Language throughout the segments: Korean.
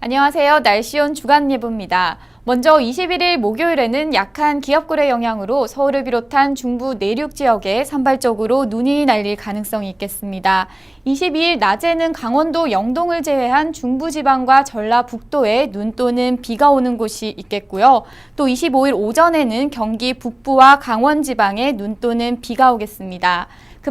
안녕하세요. 날씨온 주간 예보입니다. 먼저 21일 목요일에는 약한 기압골의 영향으로 서울을 비롯한 중부 내륙 지역에 산발적으로 눈이 날릴 가능성이 있겠습니다. 22일 낮에는 강원도 영동을 제외한 중부 지방과 전라북도에 눈 또는 비가 오는 곳이 있겠고요. 또 25일 오전에는 경기 북부와 강원 지방에 눈 또는 비가 오겠습니다. 그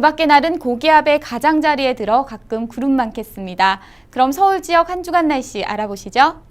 밖의 날은 고기압의 가장자리에 들어 가끔 구름 많겠습니다. 그럼 서울 지역 한 주간 날씨 알아보시죠.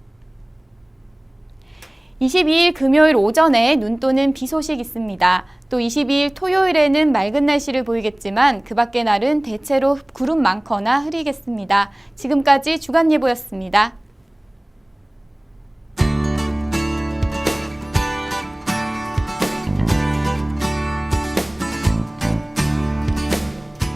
22일 금요일 오전에 눈 또는 비 소식 있습니다. 또 22일 토요일에는 맑은 날씨를 보이겠지만 그 밖의 날은 대체로 구름 많거나 흐리겠습니다. 지금까지 주간 예보였습니다.